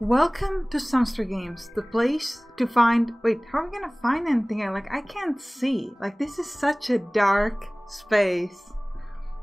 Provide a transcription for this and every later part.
Welcome to Sampstra Games, the place to find. Wait, how are we gonna find anything? Like, I can't see. Like, this is such a dark space.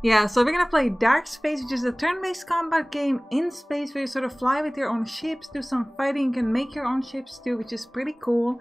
Yeah, so we're gonna play Dark Space, which is a turn-based combat game in space where you sort of fly with your own ships, do some fighting, you can make your own ships too, which is pretty cool.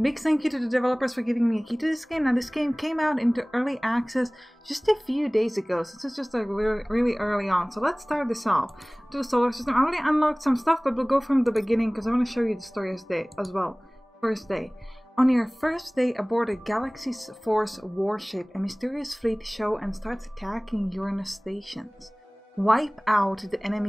Big thank you to the developers for giving me a key to this game. Now, this game came out into early access just a few days ago, so it's just like really, really early on. So let's start this off. To the solar system, I already unlocked some stuff, but we'll go from the beginning because I want to show you the story as, day, as well. First day. On your first day aboard a Galaxy Force warship, a mysterious fleet show and starts attacking Uranus stations. Wipe out the enemy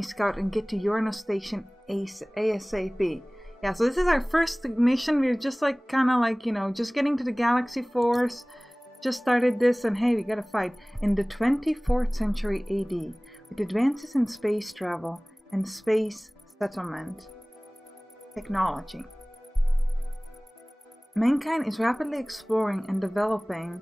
scout and get to Uranus station ASAP. Yeah, so this is our first mission. We're just like kind of like, you know, just getting to the Galaxy Force. Just started this and hey, we gotta fight. In the 24th century AD, with advances in space travel and space settlement technology, mankind is rapidly exploring and developing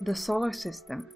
the solar system.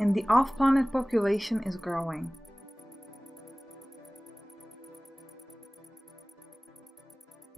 And the off-planet population is growing.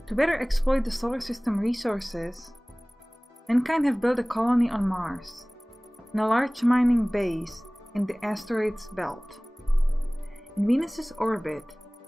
To better exploit the solar system resources, mankind have built a colony on Mars, and a large mining base in the asteroids belt. In Venus's orbit,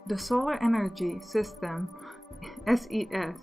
the Solar Energy System, SES,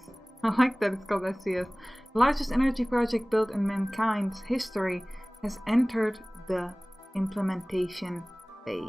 I like that it's called SES, the largest energy project built in mankind's history, has entered the implementation phase.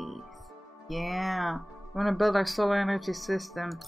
Yeah, we want to build our solar energy system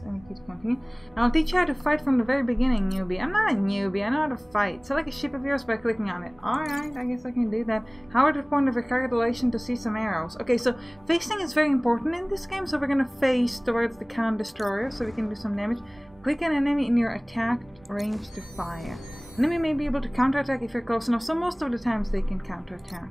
to continue. And I'll teach you how to fight from the very beginning, newbie. I'm not a newbie, I know how to fight. Select a ship of yours by clicking on it. Alright, I guess I can do that. How the point of recalculation to see some arrows. Okay, so facing is very important in this game, so we're gonna face towards the cannon destroyer so we can do some damage. Click an enemy in your attack range to fire. Enemy may be able to counterattack if you're close enough, so most of the times they can counterattack.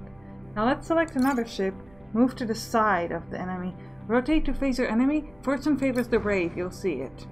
Now let's select another ship, move to the side of the enemy, Rotate to face your enemy. Fortune favors the brave. You'll see it.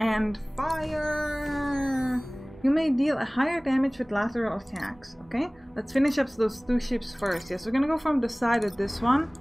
And fire! You may deal a higher damage with lateral attacks. Okay, let's finish up those two ships first. Yes, we're gonna go from the side of this one.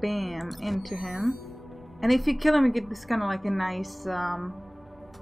Bam! Into him. And if you kill him, you get this kind of like a nice um,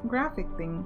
graphic thing.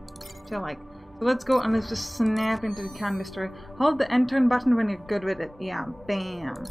I like. So let's go and let's just snap into the canister. Hold the end turn button when you're good with it. Yeah, bam.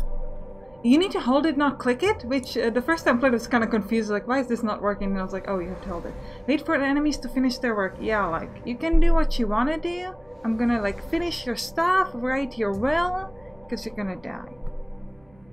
You need to hold it, not click it, which uh, the first time I played was kind of confused, like, why is this not working? And I was like, oh, you have to hold it. Wait for the enemies to finish their work. Yeah, like, you can do what you want to do. I'm gonna, like, finish your stuff, write your will, because you're gonna die.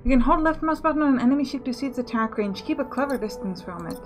You can hold left mouse button on an enemy ship to see its attack range. Keep a clever distance from it.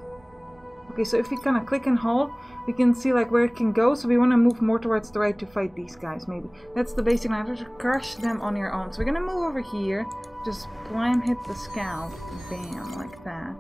Okay, so if we kind of click and hold, we can see like where it can go. So we want to move more towards the right to fight these guys, maybe. That's the basic line. to crush them on your own. So we're going to move over here. Just blam hit the scout. Bam, like that.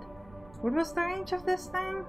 What was the range of this thing?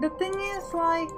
The thing is, like...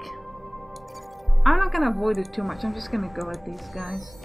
I'm not to avoid it too much. I'm just to go at these guys.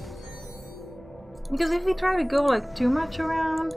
Because if we try to go like too much around,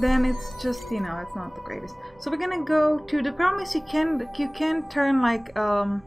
then it's just, you know, it's not the greatest. So we're gonna go to, the problem is you can, you can turn like um,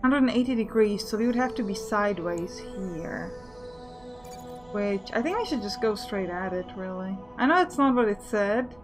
180 degrees, so we would have to be sideways here. Which, I think we should just go straight at it, really. I know it's not what it said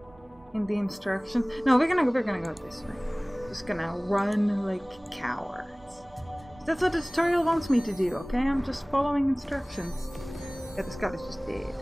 in the instructions. No, we're gonna we're gonna go this way. Just gonna run like cowards. That's what the tutorial wants me to do, okay? I'm just following instructions. Yeah, this guy is just dead.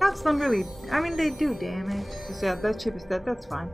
That's not really... I mean, they do damage. Just, yeah, that ship is dead. That's fine.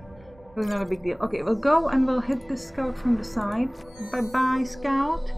It's not a big deal. Okay, we'll go and we'll hit this scout from the side. Bye-bye, scout.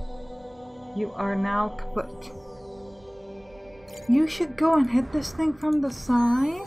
You are now kaput. You should go and hit this thing from the side.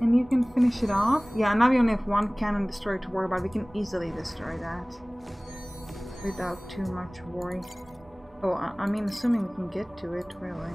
And you can finish it off. Yeah, now we only have one cannon destroyer to worry about. We can easily destroy that. Without too much worry. Oh, I, I mean, assuming we can get to it, really.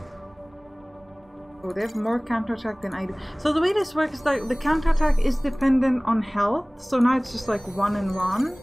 Oh, they have more counterattack than I do. So the way this works is like the counterattack is dependent on health. So now it's just like one and one.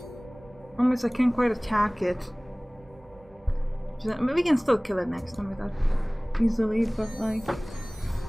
Almost I can't quite attack it. We can still kill it next time without easily, but like...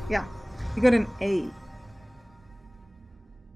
Yeah, we got an A.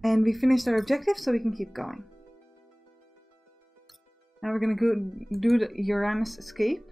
And we finished our objective, so we can keep going. Now we're gonna go do the Uranus escape.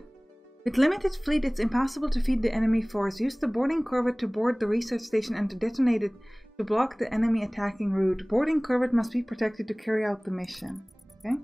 With limited fleet, it's impossible to feed the enemy force. Use the boarding corvette to board the research station and to detonate it To block the enemy attacking route, boarding corvette must be protected to carry out the mission. Okay?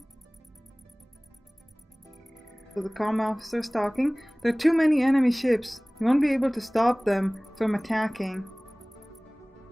So the comm officer is talking. There are too many enemy ships. You won't be able to stop them from attacking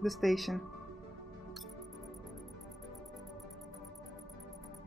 the station.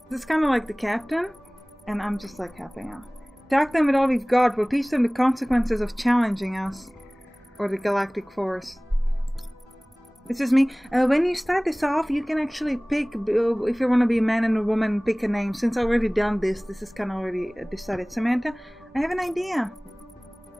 This is kind of like the captain, and I'm just like helping out. Attack them with all we've got. We'll teach them the consequences of challenging us. Or the Galactic Force. This is me. Uh, when you start this off, you can actually pick, uh, if you want to be a man and a woman, pick a name. Since I already done this, this is kind of already uh, decided. Samantha, I have an idea.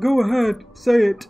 Go ahead, say it.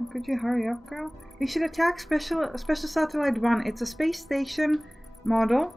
Oh, could you hurry up, girl? We should attack Special Special Satellite 1. It's a space station model.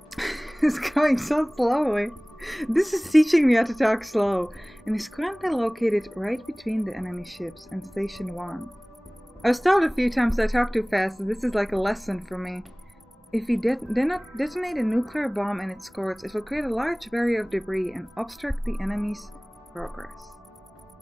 it's going so slowly. This is teaching me how to talk slow. And is currently located right between the enemy ships and Station 1. I was told a few times I talk too fast, so this is like a lesson for me. If we de not detonate a nuclear bomb in its course, it will create a large barrier of debris and obstruct the enemy's progress.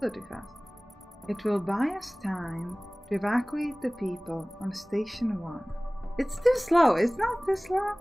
So too fast. It will buy us time to evacuate the people on Station 1. It's too slow, it's not this slow.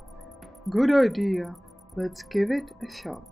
Good idea. Let's give it a shot.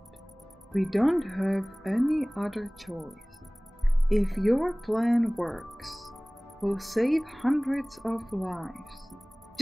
We don't have any other choice. If your plan works, we'll save hundreds of lives.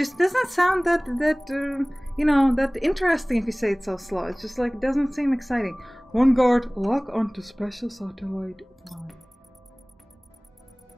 Just doesn't sound that that uh, you know that interesting if you say it so slow. It's just like it doesn't seem exciting. Vanguard, lock onto special satellite one.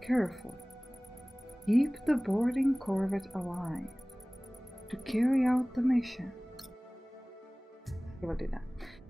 Careful. Keep the boarding corvette alive to carry out the mission. We'll do that.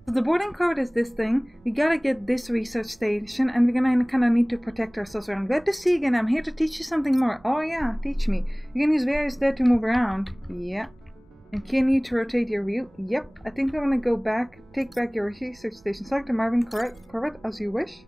So the boarding corvette is this thing. We gotta get this research station and we're gonna kinda need to protect ourselves around. Glad to see you again. I'm here to teach you something more. Oh yeah, teach me. You can use various there to move around. Yeah. And can you to rotate your view? Yep. I think I wanna go back, take back your research station. Select the Marine Corvette as you wish.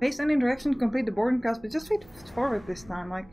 Based on interaction, to complete the boarding task, but just wait forward this time. Like,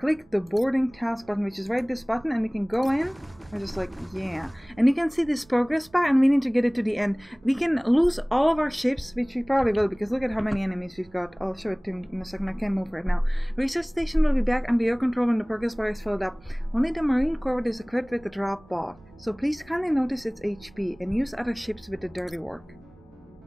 click the boarding task button, which is right this button, and we can go in. We're just like, yeah. And you can see this progress bar, and we need to get it to the end. We can lose all of our ships, which we probably will, because look at how many enemies we've got. I'll show it to you in a second. I can't move right now. Research station will be back under your control when the progress bar is filled up. Only the Marine Corvette is equipped with the drop pod, so please kindly notice its HP and use other ships with the dirty work.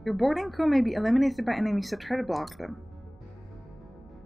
Your boarding crew may be eliminated by enemies, so try to block them.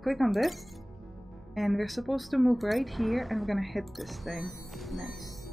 Click on this and we're supposed to move right here and we're gonna hit this thing. Nice.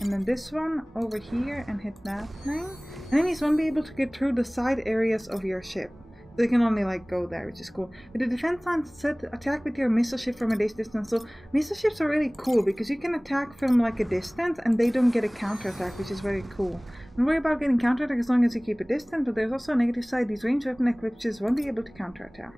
And then this one over here and hit that thing. Enemies won't be able to get through the side areas of your ship. They can only like go there, which is cool. With the defense line set, attack with your missile ship from a distance. So missile ships are really cool because you can attack from like a distance and they don't get a counterattack, which is very cool. Don't worry about getting counterattack as long as you keep a distance, but there's also a negative side. These range weapon equipages won't be able to counterattack.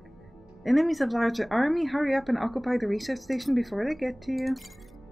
Enemies of larger army, hurry up and occupy the research station before they get to you.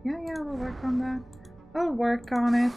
Yeah, yeah, we'll work on that. I'll work on it.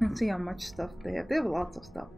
Let's see how much stuff they have. They have lots of stuff.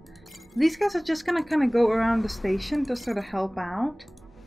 These guys are just gonna kind of go around the station to sort of help out.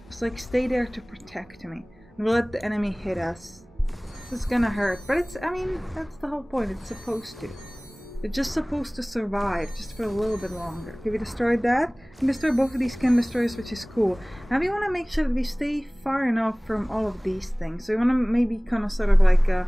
Just like stay there to protect me. And we'll let the enemy hit us. This is gonna hurt, but it's, I mean, that's the whole point. It's supposed to. They're just supposed to survive, just for a little bit longer. Okay, we destroyed that. We destroyed both of these skin destroyers, which is cool. Now we want to make sure that we stay far enough from all of these things. So we want to maybe kind of sort of like uh,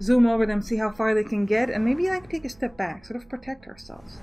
zoom over them, see how far they can get, and maybe like take a step back, sort of protect ourselves.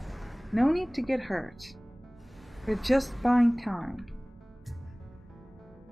No need to get hurt. We're just buying time.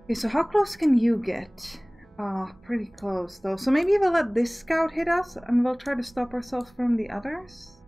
Okay, so how close can you get? Ah, pretty close though. So maybe we'll let this scout hit us and we'll try to stop ourselves from the others?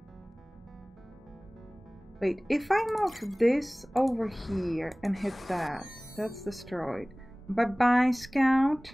Wait, if I move this over here and hit that, that's destroyed. Bye-bye, Scout.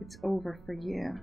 It's over for you.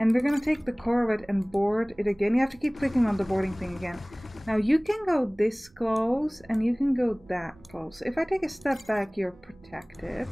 And we're gonna take the Corvette and board it again. You have to keep clicking on the boarding thing again. Now you can go this close and you can go that close. If I take a step back, you're protected.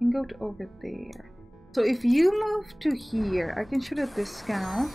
And go to over there. So if you move to here, I can shoot at this Scout.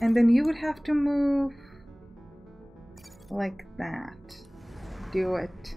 And then you would have to move like that. Do it.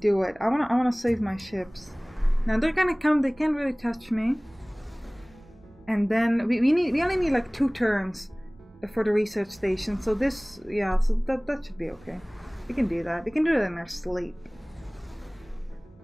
Do it. I wanna I wanna save my ships. Now they're gonna come, they can't really touch me. And then we, we need we only need like two turns for the research station. So this yeah, so that that should be okay. We can do that. We can do it in our sleep.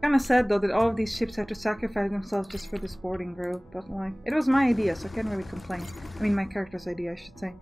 Kinda sad though that all of these ships have to sacrifice themselves just for this boarding group, but like, it was my idea, so I can't really complain. I mean, my character's idea, I should say.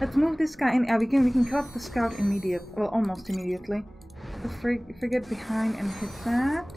Let's move this guy in. Yeah, we can we can up the scout immediate, well, almost immediately. If we get behind and hit that,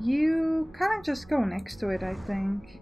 you kind of just go next to it, I think.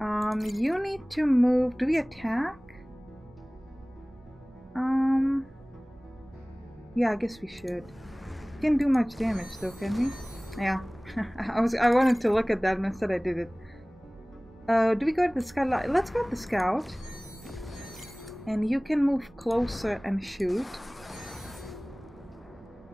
Um, you need to move. Do we attack? Um, yeah, I guess we should. Can't do much damage though, can we? Yeah, I was I wanted to look at that and instead I did it. Uh, do we go to the scout? Let's go to the scout. And you can move closer and shoot.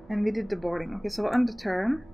And we did the boarding. Okay, so on the turn.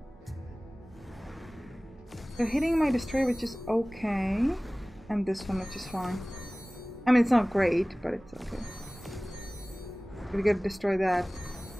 They're hitting my destroyer, which is okay. And this one, which is fine. I mean, it's not great, but it's okay. We gotta destroy that.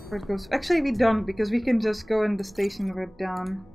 Where it goes. Actually, we don't, because we can just go in the station we're done.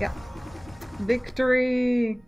Yeah. Victory!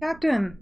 Captain!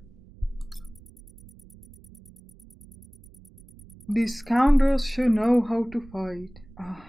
These scoundrels should know how to fight. Ah.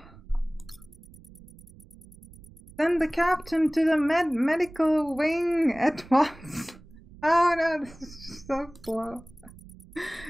Send the captain to the med medical wing at once. Oh no, this is so slow.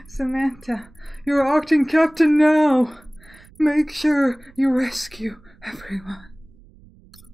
Samantha, you're acting captain now. Make sure you rescue everyone.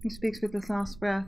He speaks with his last breath.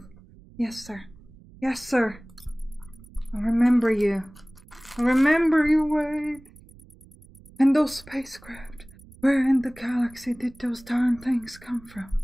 Yes, sir. Yes, sir. I'll remember you. I'll remember you, Wade. And those spacecraft, where in the galaxy did those darn things come from?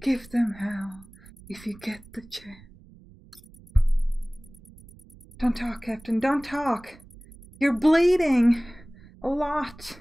Give them hell if you get the chance. Don't talk, Captain, don't talk. You're bleeding a lot.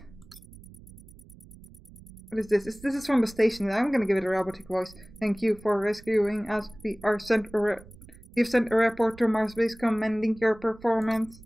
What is this? This, this is from the station. I'm gonna give it a robotic voice. Thank you for rescuing us. We are sent a You've sent a report to Mars base commending your performance.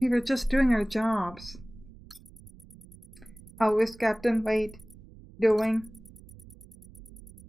We were just doing our jobs. How is Captain Wade doing?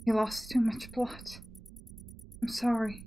He lost too much blood. I'm sorry.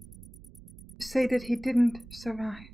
Say that he didn't survive.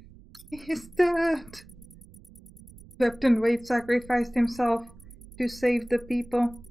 He is dead. Captain Wade sacrificed himself to save the people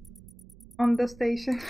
on the station.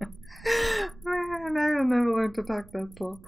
Man, I will never learn to talk that slow.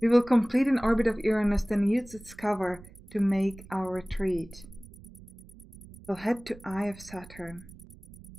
We will complete an orbit of Uranus, then use its cover to make our retreat. We'll head to Eye of Saturn,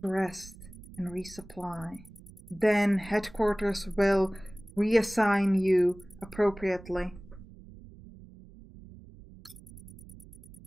rest and resupply. Then headquarters will reassign you appropriately.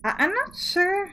I I'm not sure.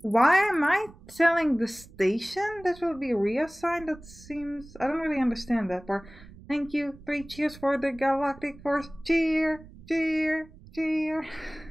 Why am I telling the station that will be reassigned? That seems... I don't really understand that part. Thank you. Three cheers for the Galactic Force. Cheer, cheer, cheer.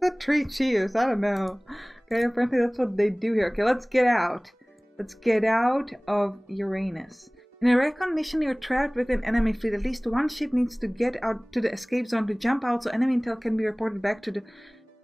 the three cheers. I don't know. Okay, apparently that's what they do here. Okay, let's get out. Let's get out of Uranus. In a recon mission, you're trapped with an enemy fleet. At least one ship needs to get out to the escape zone to jump out so enemy intel can be reported back to the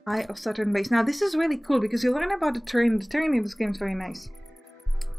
Eye of Saturn base. Now, this is really cool because you learn about the terrain. The terrain in this game is very nice.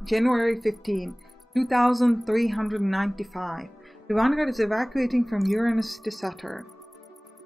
January 15, 2395. The Vanguard is evacuating from Uranus to Saturn.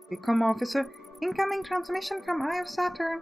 Become officer. Incoming transmission from Eye of Saturn.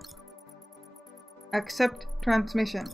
Accept transmission.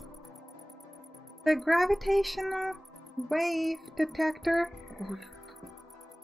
The gravitational wave detector.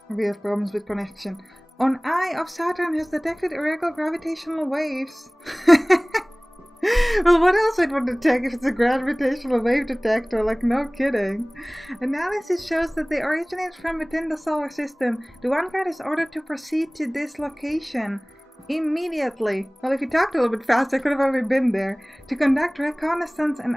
We have problems with connection. On Eye of Saturn has detected irregular gravitational waves. well, what else would detect if it's a gravitational wave detector? Like, no kidding. Analysis shows that they originate from within the solar system. The Vanguard is ordered to proceed to this location immediately. Well, if you talked a little bit fast, I could have already been there. To conduct reconnaissance and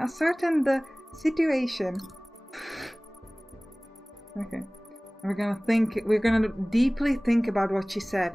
ascertain the situation. okay. We're gonna think, we're gonna deeply think about what she said.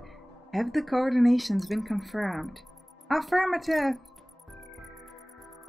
Have the coordinations been confirmed? Affirmative!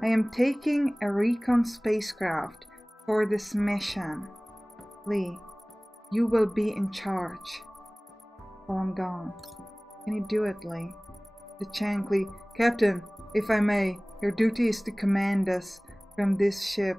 I am taking a recon spacecraft for this mission. Lee, you will be in charge while I'm gone. Do? The Chankly, Captain, if I may, your duty is to command us from this ship.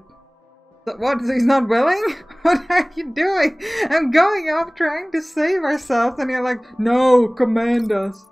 What? He's not willing? What are you doing? I'm going off trying to save ourselves and you're like, no, command us.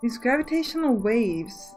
These gravitational waves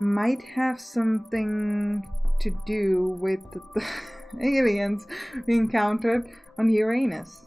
might have something to do with the aliens we encountered on Uranus.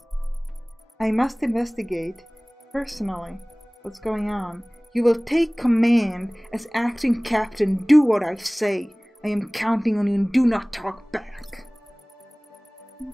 I must investigate personally what's going on. You will take command as acting captain. Do what I say. I am counting on you and do not talk back.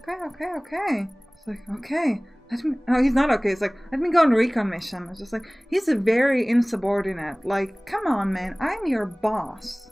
Okay, okay, okay. It's like, okay. Let me, no, he's not okay. It's like, let me go on recon mission. It's just like, he's a very insubordinate. Like, come on, man. I'm your boss.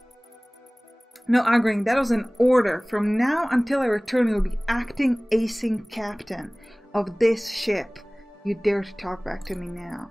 No agreeing. That was an order. From now until I return, you'll be acting acing captain of this ship. You dare to talk back to me now.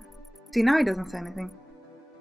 See, now he doesn't say anything.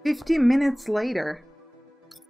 15 minutes later.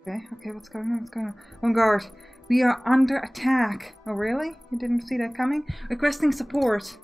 Okay, okay, what's going on? What's going on? Oh on guard. We are under attack. Oh, really? You didn't see that coming? Requesting support.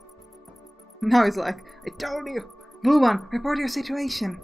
Now he's like, I told you. Blue one, report your situation.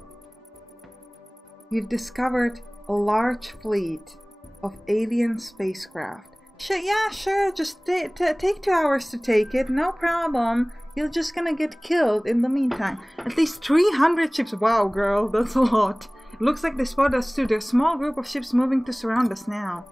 You've discovered a large fleet of alien spacecraft. Sure, yeah, sure, just take two hours to take it, no problem. You're just gonna get killed in the meantime. At least 300 ships. Wow, girl, that's a lot. Looks like they spotted us too. There's a small group of ships moving to surround us now.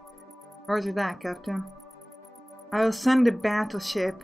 Roger that, Captain. I will send a battleship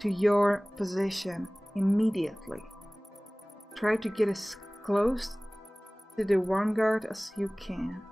to your position immediately. Try to get as close to the vanguard as you can.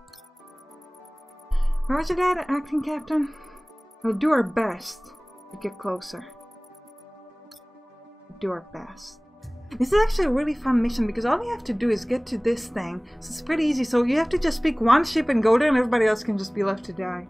Roger that, acting captain. We'll do our best to get closer. Do our best. This is actually a really fun mission because all you have to do is get to this thing. So it's pretty easy. So you have to just pick one ship and go there and everybody else can just be left to die.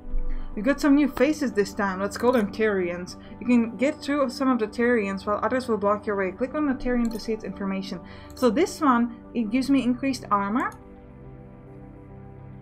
We got some new faces this time. Let's call them terrains. You can get through some of the terrains while others will block your way. Click on the terrain to see its information. So this one, it gives me increased armor.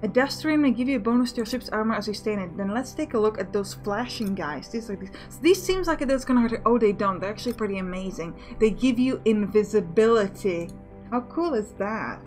A death stream may give you a bonus to your ship's armor as you stay in it. Then let's take a look at those flashing guys. These are these. So these seems like it's gonna hurt. Oh, they don't. They're actually pretty amazing. They give you invisibility. How cool is that?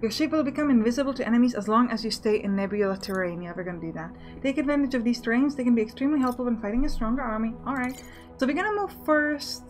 Your ship will become invisible to enemies as long as you stay in nebula terrain. Yeah, we're gonna do that. Take advantage of these terrains. They can be extremely helpful when fighting a stronger army. Alright. So we're gonna move first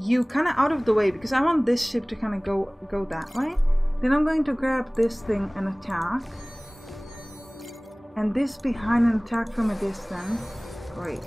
you kind of out of the way because I want this ship to kind of go go that way. Then I'm going to grab this thing and attack. And this behind and attack from a distance. Great.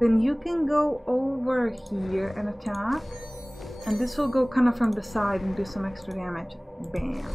Then you can go over here and attack. And this will go kind of from the side and do some extra damage. Bam.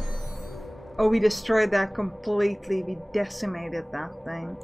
Oh, we destroyed that completely. We decimated that thing.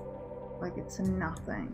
Like it's nothing.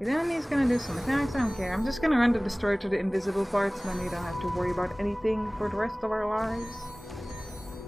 The enemy's gonna do some attacks, I don't care. I'm just gonna run the destroyer to the invisible parts, then we don't have to worry about anything for the rest of our lives.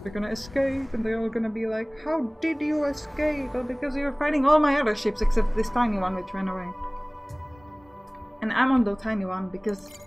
We're gonna escape, and they're all gonna be like, How did you escape? Well, because you were fighting all my other ships except this tiny one which ran away. And I'm on the tiny one because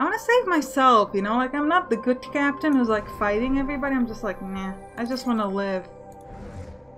I want to save myself, you know? Like, I'm not the good captain who's, like, fighting everybody. I'm just like, nah. I just want to live.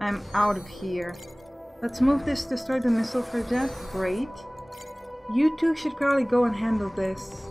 I'm out of here. Let's move this, destroy the missile for Jeff. Great. You two should probably go and handle this.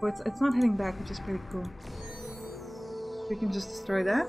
Oh, it's, it's not heading back, which is pretty cool. We can just destroy that.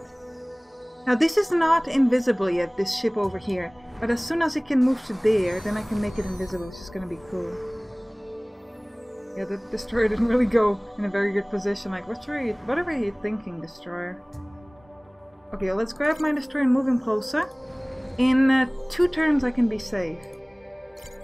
Now, this is not invisible yet, this ship over here. But as soon as it can move to there, then I can make it invisible, which is to be cool. Yeah, the destroyer didn't really go in a very good position. Like, what are you, whatever you thinking, destroyer? Okay, let's grab my destroyer and move him closer. In uh, two turns, I can be safe.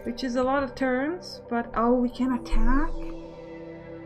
Which is a lot of turns, but oh, we can attack?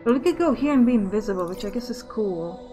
Well, we could go here and be invisible, which I guess is cool.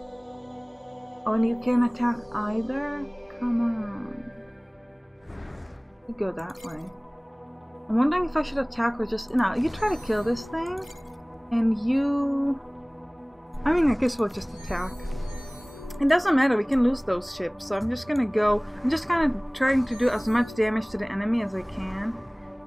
Oh, and you can't attack either? Come on. We go that way. I'm wondering if I should attack or just... No, you try to kill this thing. And you... I mean, I guess we'll just attack. It doesn't matter, we can lose those ships, so I'm just gonna go... I'm just kind of trying to do as much damage to the enemy as I can.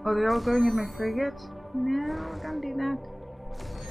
Oh, they're all going at my frigate? No, don't do that.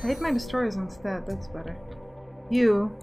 I hit my destroyers instead, that's better. You,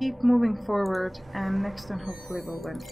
keep moving forward, and next turn hopefully we'll win.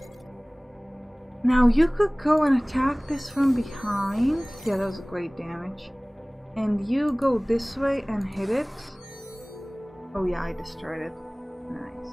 Now, you could go and attack this from behind. Yeah, that was great damage and you go this way and hit it. Oh yeah, I destroyed it. Nice.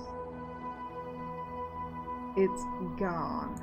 It's gone.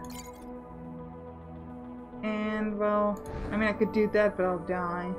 And well, I mean I could do that, but I'll die.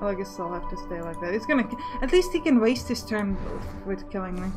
Well, I guess I'll have to stay like that. It's gonna... At least he can waste his turn with killing me.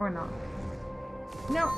Or not. No.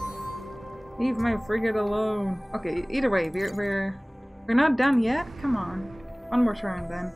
Leave my frigate alone. Okay, either way, we're, we're, we're not done yet? Come on. One more turn then.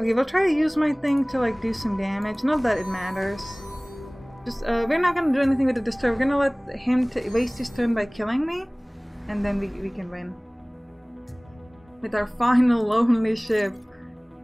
Okay, we'll try to use my thing to like do some damage. Not that it matters. Just, uh, we're not gonna do anything with the disturb. We're gonna let him waste his turn by killing me. And then we, we can win. With our final lonely ship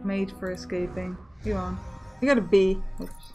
made for escaping. You on. We got a B. Oops.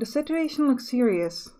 The situation looks serious.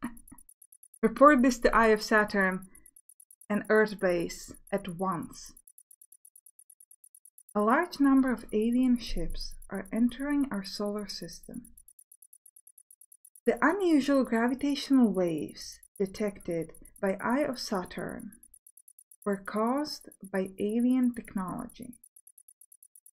Report this to Eye of Saturn and Earth base at once. A large number of alien ships are entering our solar system. The unusual gravitational waves detected by Eye of Saturn were caused by alien technology.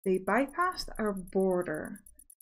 They bypassed our border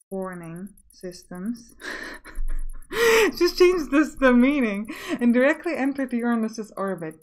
warning systems. Just changed this the meaning and directly entered Uranus's orbit.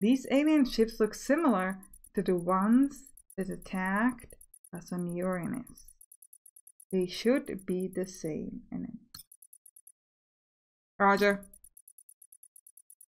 These alien ships look similar to the ones that attacked us on Uranus. They should be the same enemy. Roger.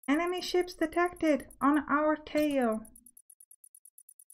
Enemy ships detected on our tail.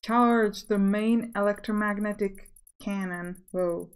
Charge the main electromagnetic cannon. Whoa.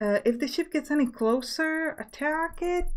Uh, if the ship gets any closer, attack it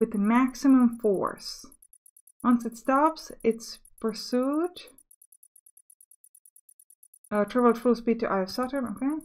with maximum force. Once it stops, it's pursued. Uh, travel at full speed to Eye of Saturn, okay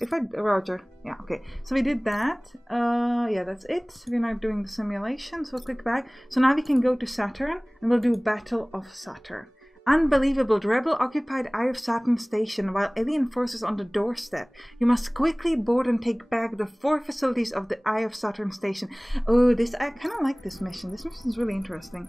if I Roger, yeah, okay. So we did that. Uh, yeah, that's it. We're not doing the simulation, so we'll click back. So now we can go to Saturn and we'll do Battle of Saturn. Unbelievable, the rebel occupied Eye of Saturn station while alien forces on the doorstep. You must quickly board and take back the four facilities of the Eye of Saturn station. Oh, this I kind of like this mission. This mission is really interesting.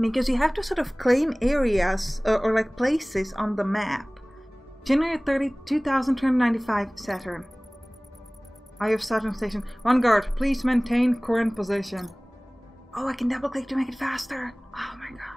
Because you have to sort of claim areas uh, or like places on the map January 30, 2295, Saturn. Eye of Saturn Station. Vanguard, please maintain current position. Oh, I can double click to make it faster. Oh my god.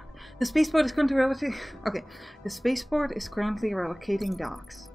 The spaceport is currently relocating. Okay, the spaceport is currently relocating docks.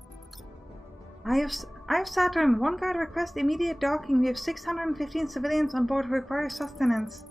I have I have Saturn. Vanguard request immediate docking. We have 615 civilians on board who require sustenance.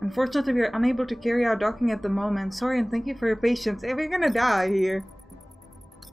Unfortunately, we are unable to carry out docking at the moment. Sorry and thank you for your patience. Hey, we're gonna die here.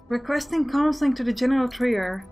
Requesting comms link to the General Trier.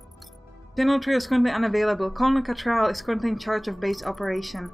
General Trier is currently unavailable. Colonel Cattrall is currently in charge of base operation.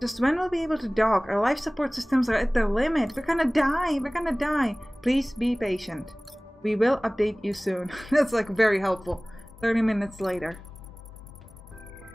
Just when we'll be able to dock? Our life support systems are at their limit. We're gonna die. We're gonna die. Please be patient. We will update you soon. That's like very helpful. 30 minutes later.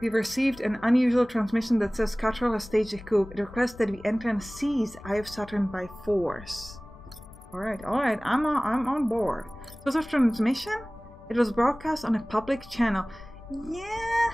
We've received an unusual transmission that says Cattrall has staged a coup. It requests that we enter and seize Eye of Saturn by force. Alright, alright, I'm on, I'm on board. So was a transmission? It was broadcast on a public channel. Yeah,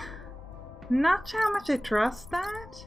not sure how much I trust that.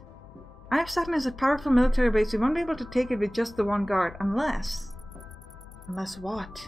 Of Saturn is a powerful military base. We won't be able to take it with just the Vanguard, unless... Unless what?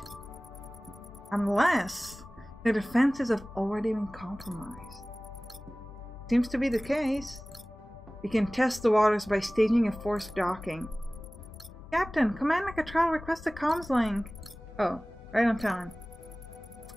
Unless the defenses have already been compromised. Seems to be the case. We can test the waters by staging a forced docking. Captain, Commander Cattrall requests a comms link. Oh, right on time.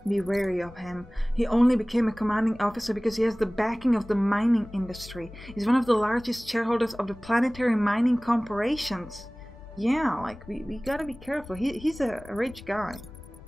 Be wary of him. He only became a commanding officer because he has the backing of the mining industry. He's one of the largest shareholders of the planetary mining corporations. Yeah, like, we, we gotta be careful. He, he's a, a rich guy.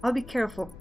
I'll be careful.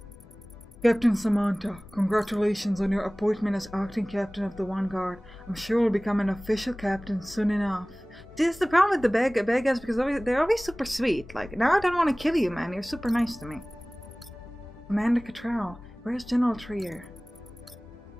Captain Samantha, congratulations on your appointment as acting captain of the Vanguard. I'm sure you'll become an official captain soon enough. See, that's the problem with the bad, bad guys because they're always super sweet. Like, now I don't want to kill you, man. You're super nice to me. Commander Cattrall, where's General Trier?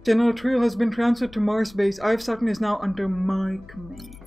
General Trier has been transferred to Mars base. Of Saturn is now under my command.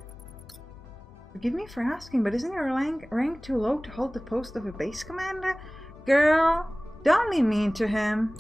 Forgive me for asking, but isn't your rank, rank too low to hold the post of a base commander? Girl, don't be mean to him.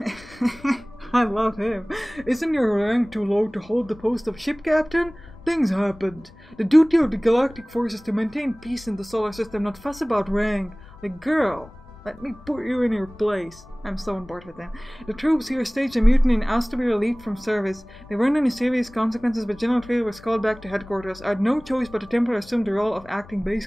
I love him. Isn't your rank too low to hold the post of ship captain? Things happened. The duty of the galactic force is to maintain peace in the solar system, not fuss about rank. Like, girl, let me put you in your place. I'm so on board with them. The troops here staged a mutiny and asked to be relieved from service. There weren't any serious consequences, but General Trier was called back to headquarters. I had no choice but to temporarily assume the role of acting base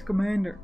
commander.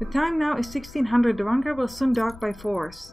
The time now is 1600. The Vanguard will soon dock by force.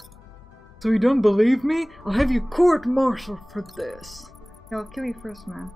So you don't believe me? I'll have you court-martialed for this. I'll kill you first, man.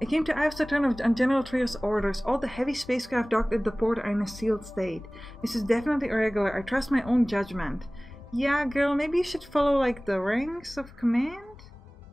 It came to turn on General Trier's orders. All the heavy spacecraft docked at the port are in a sealed state. This is definitely irregular. I trust my own judgment. Yeah, girl, maybe you should follow, like, the ranks of command?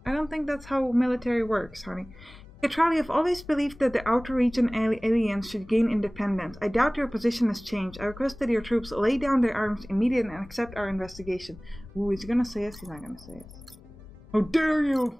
I don't think that's how military works, honey. Cattrall, I've always believed that the outer region aliens should gain independence. I doubt your position has changed. I request that your troops lay down their arms immediately and accept our investigation. Ooh, he's gonna say it? He's not gonna say it. How dare you!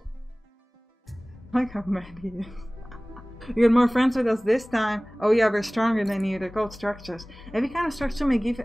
Like how mad he is. you get more friends with us this time. Oh yeah, we're stronger than you. They're called structures. Every kind of structure may give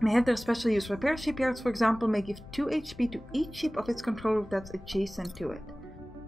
may have their special use. Repair shipyards, for example, may give 2 HP to each ship of its controller that's adjacent to it.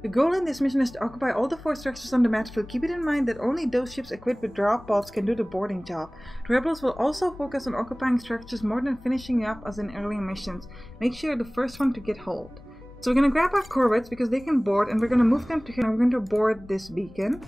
The goal in this mission is to occupy all the four structures on the battlefield. Keep it in mind that only those ships equipped with drop pods can do the boarding job. The rebels will also focus on occupying structures more than finishing up as in earlier missions. Make sure you're the first one to get hold. So we're gonna grab our corvettes because they can board and we're gonna move them to here we're going to board this beacon.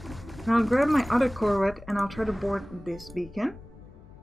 And I'll grab my other corvette and I'll try to board this beacon.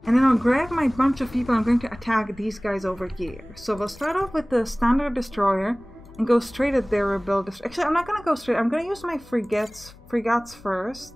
And then I'll grab my bunch of people I'm going to attack these guys over here. So we'll start off with the standard destroyer and go straight at their rebel. Actually, I'm not gonna go straight. I'm gonna use my frigates, frigates first.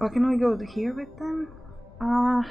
Oh, can we go here with them? Uh,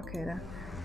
okay then.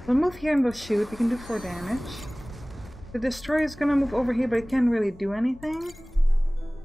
We'll move here and we'll shoot. We can do 4 damage. The destroyer is gonna move over here, but it can't really do anything.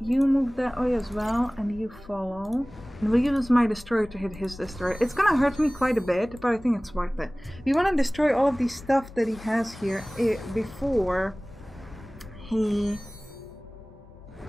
You move that way as well, and you follow. And we'll use my destroyer to hit his destroyer. It's gonna hurt me quite a bit, but I think it's worth it. We want to destroy all of these stuff that he has here eh, before he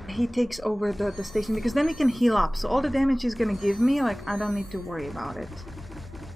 he takes over the, the station because then he can heal up. So all the damage he's gonna give me, like I don't need to worry about it.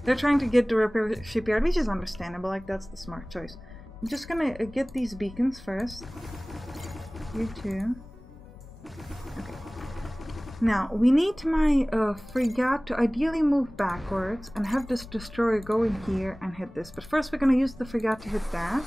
They're trying to get the repair shipyard, which is understandable, like that's the smart choice. I'm just gonna uh, get these beacons first. You too. Okay. Now, we need my uh, frigate to ideally move backwards and have this destroyer go in here and hit this. But first we're gonna use the frigate to hit that.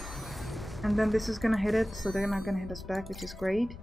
And then this is gonna hit it, so they're not gonna hit us back, which is great.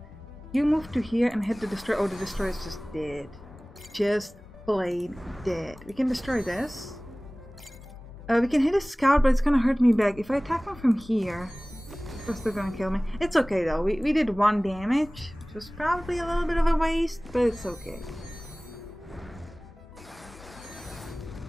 You move to here and hit the destroyer. Oh, the destroyer is just dead. Just plain dead. We can destroy this. Uh, we can hit a scout, but it's gonna hurt me back. If I attack him from here, they're still gonna kill me. It's okay though. We, we did one damage, which was probably a little bit of a waste, but it's okay.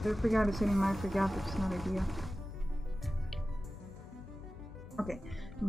I forgot is hitting my frigate, which not ideal. Okay,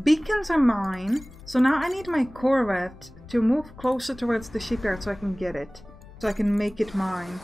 Beacons are mine. So now I need my Corvette to move closer towards the shipyard so I can get it. So I can make it mine.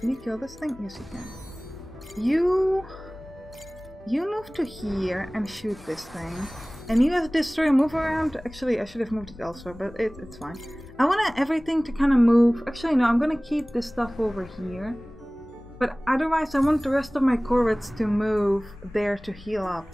Can you kill this thing? Yes, you can. You... You move to here and shoot this thing. And you have as destroyer move around. Actually, I should have moved it elsewhere, but it, it's fine. I want everything to kind of move. Actually, no, I'm going to keep this stuff over here. But otherwise, I want the rest of my corvettes to move there to heal up.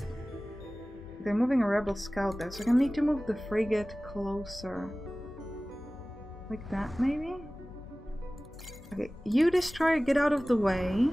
They're moving a rebel scout there, so I need to move the frigate closer. Like that, maybe? Okay, you destroy, get out of the way.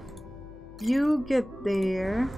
You get there.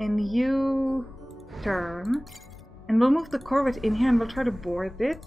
And you turn. And we'll move the corvette in here and we'll try to board it.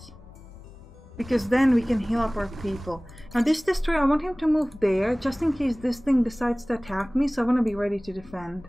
Because then we can heal up our people. Now this destroyer, I want him to move there, just in case this thing decides to attack me, so I want to be ready to defend.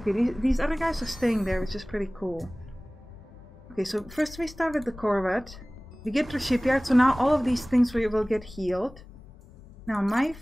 Okay, these, these other guys are staying there, which is pretty cool. Okay, so first we start with the Corvette. We get to shipyard, so now all of these things we will get healed. Now my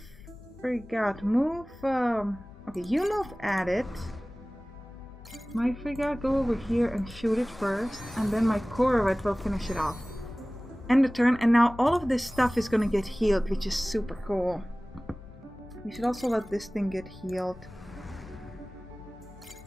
frigate, move... Um, okay, you move at it. My frigate, go over here and shoot it first, and then my Corvette will finish it off. End the turn and now all of this stuff is gonna get healed which is super cool. We should also let this thing get healed.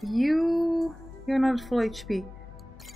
You you're not full HP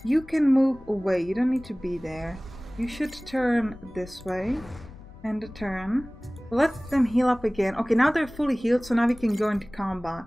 you can move away you don't need to be there. You should turn this way. And the turn let them heal up again okay now they're fully healed so now we can go into combat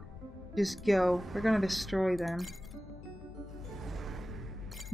just go we're gonna destroy them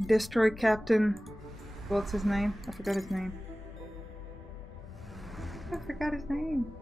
destroy captain What's his name? I forgot his name. I forgot his name.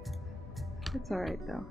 It's alright though.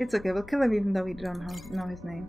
It's okay, we'll kill him even though we don't know his name.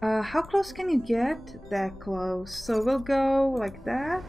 Uh, how close can you get? That close. So we'll go like that.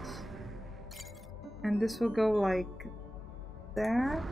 And this will go like that.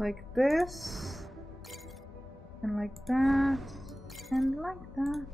Like this. And like that. And like that.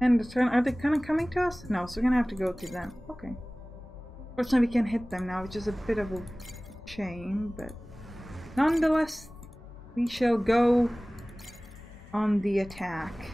And are they kind of coming to us? No, so we're gonna have to go to them. Okay. Fortunately, we can hit them now, which is a bit of a shame, but nonetheless, we shall go on the attack.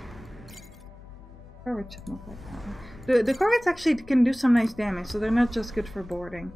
The, the Corvettes actually can do some nice damage, so they're not just good for boarding.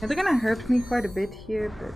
They're gonna hurt me quite a bit here, but...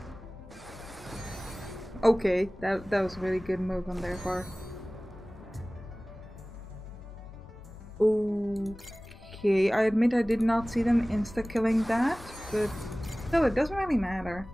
Okay, that, that was a really good move on their part. Okay, I admit I did not see them insta-killing that, but still, it doesn't really matter.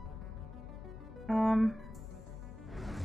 Um,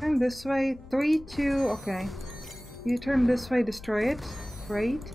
turn this way, 3, 2, okay. You turn this way, destroy it, great.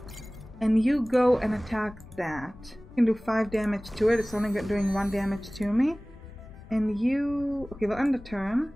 And you go and attack that. You can do 5 damage to it, it's only doing 1 damage to me. And you... okay, well, end the turn.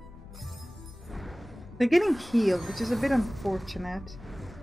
They're getting healed, which is a bit unfortunate.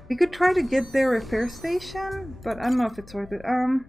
We could try to get their repair station, but I don't know if it's worth it. Um,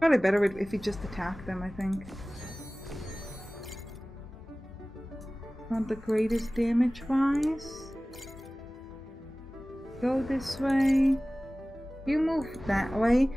probably better if we just attack them, I think. Not the greatest damage-wise. Go this way. You move that way.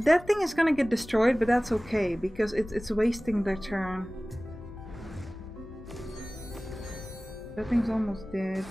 That thing is gonna get destroyed, but that's okay, because it's, it's wasting their turn. That thing's almost dead.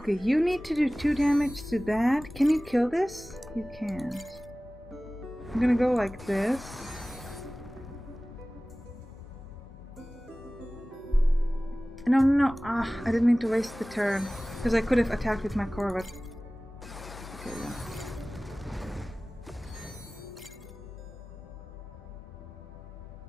Okay, you need to do 2 damage to that. Can you kill this? You can't. I'm gonna go like this. No, no. Ah, I didn't mean to waste the turn. Because I could have attacked with my Corvette. Okay.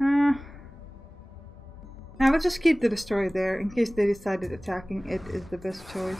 Uh, I will just keep the destroyer there in case they decided attacking it is the best choice.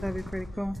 That'd be pretty cool.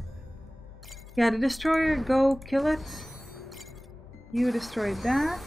Yeah, the destroyer, go kill it. You destroy that.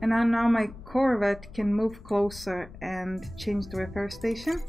And now, now my Corvette can move closer and change the repair station.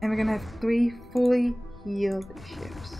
And we're gonna have three fully healed ships.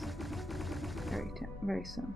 Very, soon.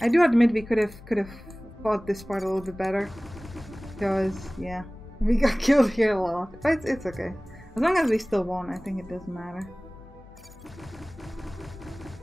I do admit we could have could have fought this part a little bit better. Because, yeah, we got killed here a lot. But it's, it's okay. As long as we still won, I think it doesn't matter.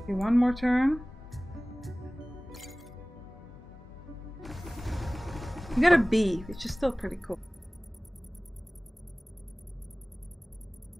Okay, one more turn. You got a B, which is still pretty cool.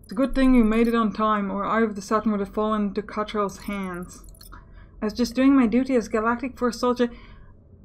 It's a good thing you made it on time, or Eye of the Saturn would have fallen into Cattrall's hands. I was just doing my duty as Galactic Force soldier.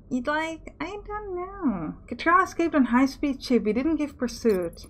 You'd like, I don't know. Cattrall escaped on high-speed ship. He didn't give pursuit.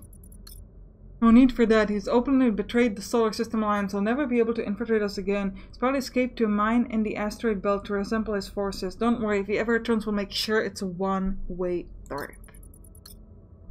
No need for that. He's openly betrayed the Solar System Alliance. He'll never be able to infiltrate us again. He's probably escaped to a mine in the asteroid belt to resemble his forces. Don't worry, if he ever returns, we'll make sure it's a one-way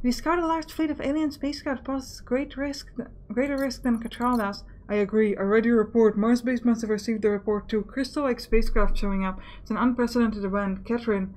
trip. We scout a large fleet of alien spacecraft poses great risk, greater risk than Cattrall does. I agree. Your report. Mars Base must have received the report too. Crystal-like spacecraft showing up. It's an unprecedented event. Catherine,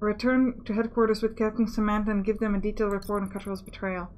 return to headquarters with Captain Samantha and give them a detailed report on Cattrall's betrayal.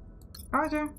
Roger.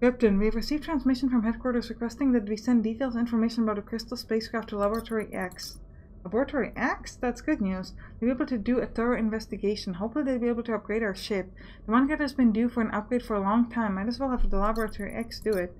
Captain, we have received transmission from headquarters requesting that we send detailed information about a crystal spacecraft to Laboratory X. Laboratory X? That's good news. They'll be able to do a thorough investigation. Hopefully they'll be able to upgrade our ship. The one has been due for an upgrade for a long time. Might as well have the Laboratory X do it.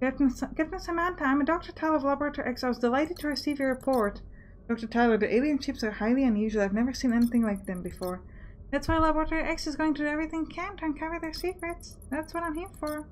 Captain, Sa Captain Samantha, I'm a Dr. Tyler of Laboratory X. I was delighted to receive your report. Dr. Tyler, the alien ships are highly unusual. I've never seen anything like them before. That's why Laboratory X is going to do everything it can to uncover their secrets. That's what I'm here for.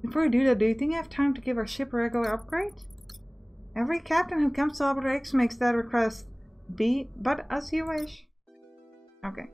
Before we do that, do you think you have time to give our ship a regular upgrade? Every captain who comes to Laboratory X makes that request. Be, but as you wish. Okay.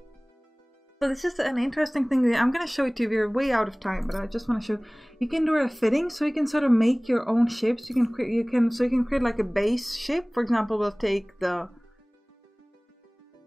So this is an interesting thing. I'm going to show it to you. We're way out of time, but I just want to show. You can do a fitting, so you can sort of make your own ships. You can create. You can so you can create like a base ship. For example, we'll take the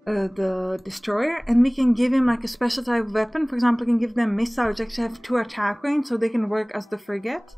uh, the destroyer and we can give him like a special type weapon. For example, we can give them missiles which actually have two attack range so they can work as the frigate.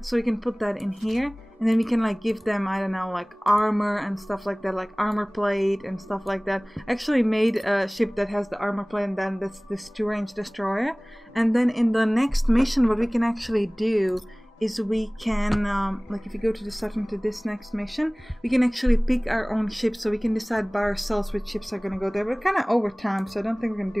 So we can put that in here and then we can like give them, I don't know, like armor and stuff like that, like armor plate and stuff like that. Actually made a ship that has the armor plate and then that's this two range destroyer. And then in the next mission what we can actually do is we can, um, like if you go to the setting to this next mission, we can actually pick our own ships so we can decide by ourselves which ships are going to go there. But kind of over time, so I don't think we're going to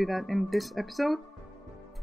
do that in this episode.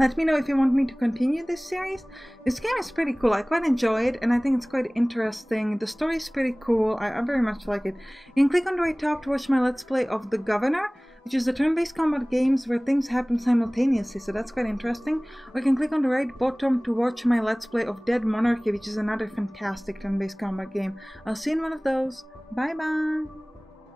Let me know if you want me to continue this series. This game is pretty cool. I quite enjoy it and I think it's quite interesting. The story is pretty cool. I, I very much like it. You can click on the right top to watch my Let's Play of The Governor, which is the turn-based combat games where things happen simultaneously, so that's quite interesting. Or you can click on the right bottom to watch my Let's Play of Dead Monarchy, which is another fantastic turn-based combat game. I'll see you in one of those. Bye bye!